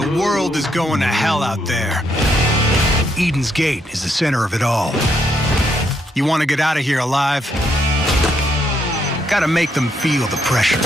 The world is going to hell out there. Eden's Gate is the center of it all. You want to get out of here alive? Gotta make them feel the pressure.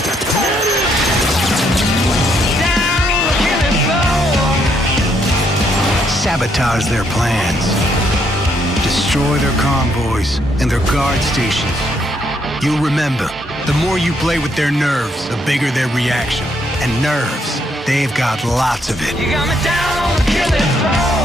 Sabotage their plans. Destroy their convoys and their guard stations. You'll remember, the more you play with their nerves, the bigger their reaction. And nerves, they've got lots of it. You got me down on the killing floor.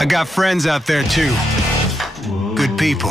I got friends out there too. Good people.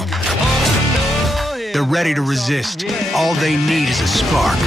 They're ready to resist. All they need is a spark.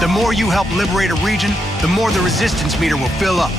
The more you help liberate a region, the more the resistance meter will fill up.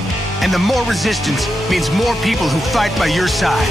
And the more resistance means more people who fight by your side.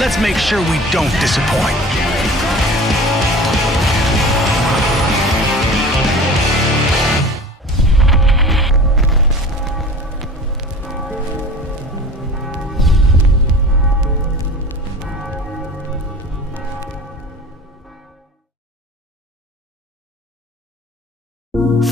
Let's make sure we don't disappoint.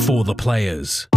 For the players.